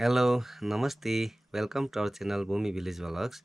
Hello, Namaste. Welcome to our channel Bhumi Village Vlogs.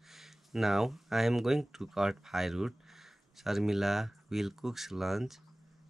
Now I am going to cut firewood. Sharmila will cook lunch.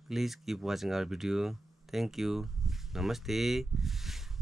Please keep watching our video. Thank you. नमस्ते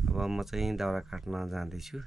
अब म चाहिँ दाउरा काट्न जाँदैछु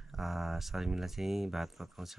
शर्मिला चाहिँ भात पकाउँछ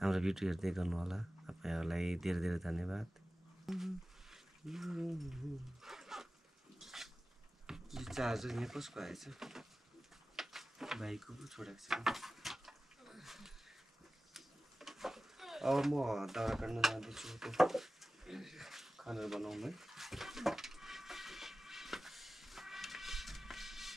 हाम्रो भिडियो हेर्दै गर्नु होला तपाईँहरूलाई धेरै धेरै धन्यवाद चार्जर यहाँ कसको आएछ भाइको पो छोडेको छ अब म दाउरा काट्न जाँदैछु त्यो खानाहरू बनाउनु है।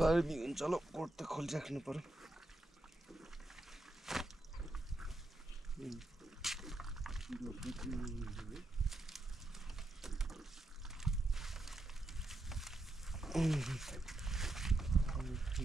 गर्मी हुन्छ ल कोट त खोलिराख्नु पऱ्यो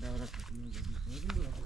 दाउरा काट्नु जानु पऱ्यो।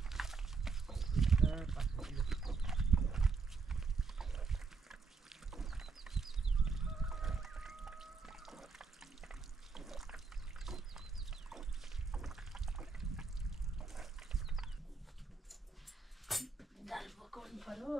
दाल पकाउनु पर्यो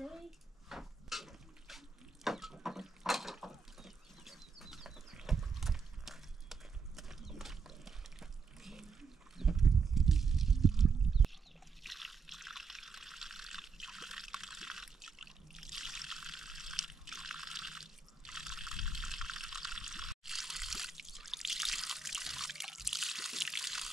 say?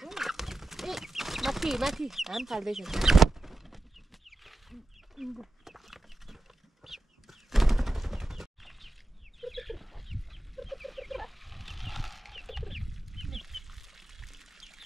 भो। ए माथि माथि घाम फाल्दैछ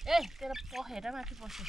ए तेरो पखेर माथि पस्यो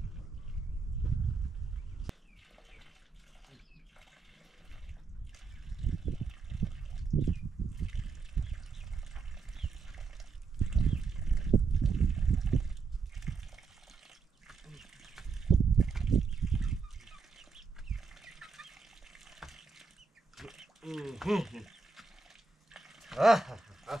Ah, ah.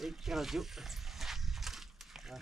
Ich kann so. Ah.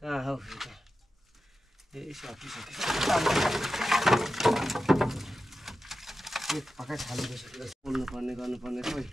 Ah, oh, okay. Ich hab, ich hab, ich hab. गइसक्यो पोल्नु पर्ने गर्नुपर्ने खोइ।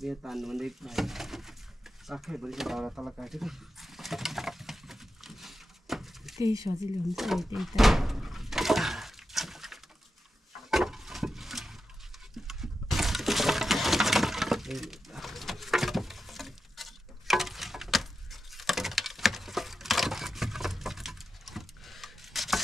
बिहे तान्नु भने भाइ सबै भरि दाउरा तल काटेको त्यही सजिलो हुन्छ त्यही त।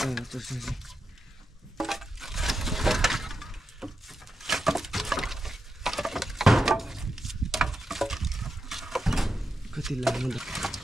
त्यसपछि la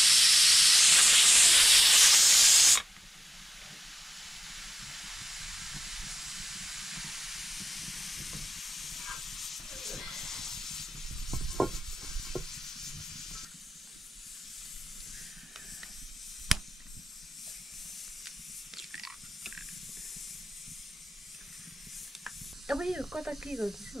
अब यो कता के गर्दैछु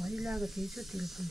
भरिरहेको थिएछु तेल पनि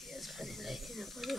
पियाज पनि लगाइदिनु पऱ्यो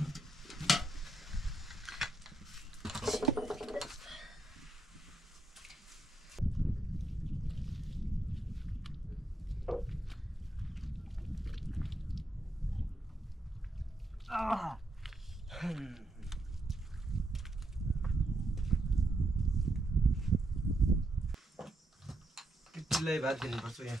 किटीलाई भात दिनुपर्छ यहाँ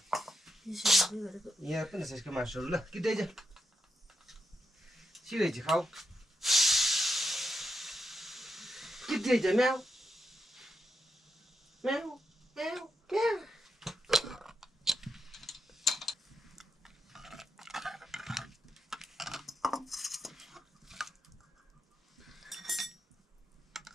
यहाँ पनि छ यसको ल छिटो आइज खाऊ आइज म्याउ म्याउ म्याउ म्याउ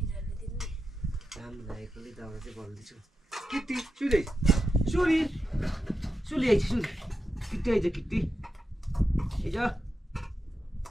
बिरालोले दिने काम लागेकोले दाउरा चाहिँ बल्दैछु किटी सुली सुली सुली आइज सुली। किटी आइज किटी आइज।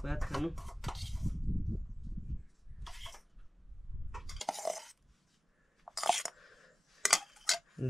भात खानु। ल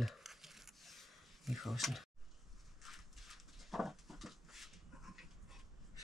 यो खाओस् न।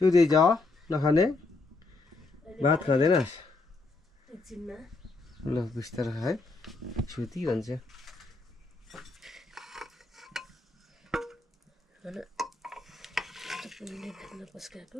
सुधि जा नखाने। भात खाँदैनस्? ल बिस्तारो है। तपाईँले खाना पस्काएको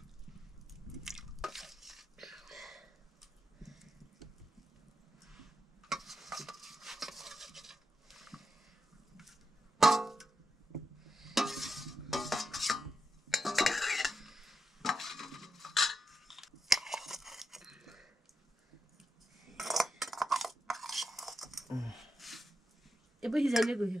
ए पछि जाने गयो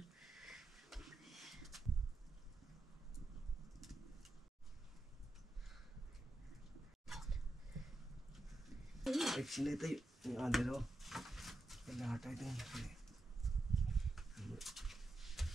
एकछिन यतै अँधेरो यसलाई हटाइदिउँ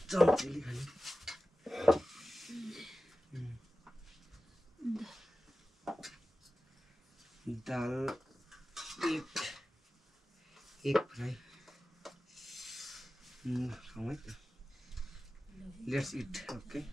चम्चेली खाने it okay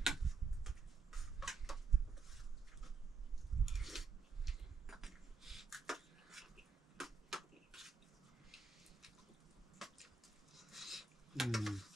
mm.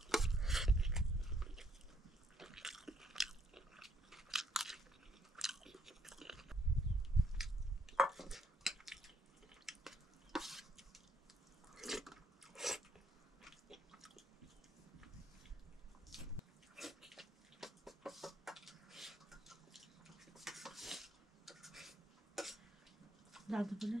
啥都不来，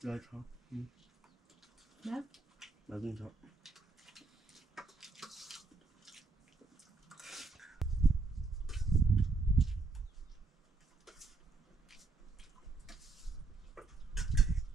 来尝，嗯，来，来给你尝。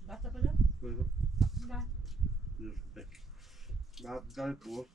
啥都不来，来，来点，来点多。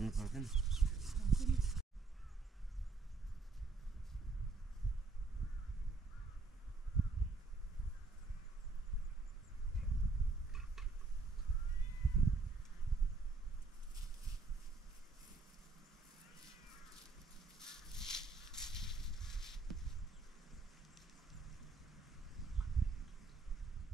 anı gördün mü?